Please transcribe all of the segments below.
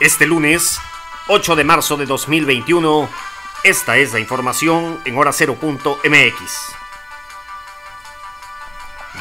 Este lunes, 8 de marzo de 2021, esta es la información en hora 0.mx.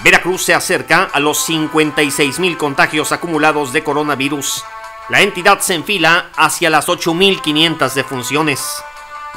Veracruz se acerca a los 56 mil contagios acumulados de coronavirus. La entidad se enfila hacia las 8.500 defunciones.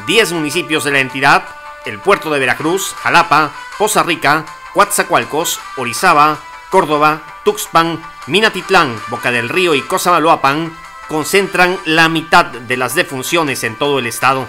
10 municipios de la entidad, el puerto de Veracruz, Jalapa, Poza Rica, Coatzacoalcos, Orizaba, Córdoba, Tuxpan, Minatitlán, Boca del Río y Cosamaloapan concentran la mitad de las defunciones en todo el estado.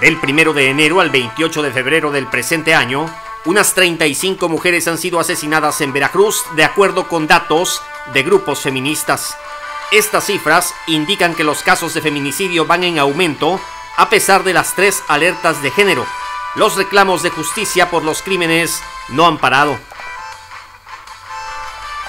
Del 1 de enero al 28 de febrero del presente año, unas 35 mujeres han sido asesinadas en Veracruz de acuerdo con datos de grupos feministas. Estas cifras indican que los casos de feminicidio van en aumento a pesar de las tres alertas de género. Los reclamos de justicia por los crímenes no han parado.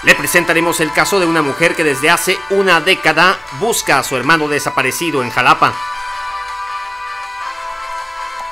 Le presentaremos el caso de una mujer que desde hace una década busca a su hermano desaparecido en Jalapa.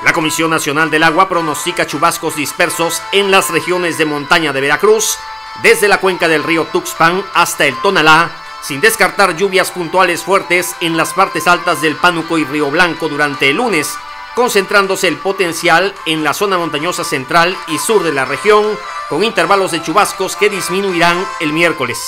La Comisión Nacional del Agua pronostica chubascos dispersos en las regiones de montaña de Veracruz, desde la cuenca del río Tuxpan hasta el Tonalá, sin descartar lluvias puntuales fuertes en las partes altas del Pánuco y Río Blanco durante el lunes, concentrándose el potencial en la zona montañosa central y sur de la región, con intervalos de chubascos que disminuirán el miércoles.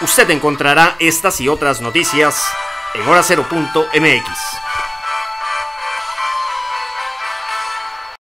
Usted encontrará estas y otras noticias en hora0.mx.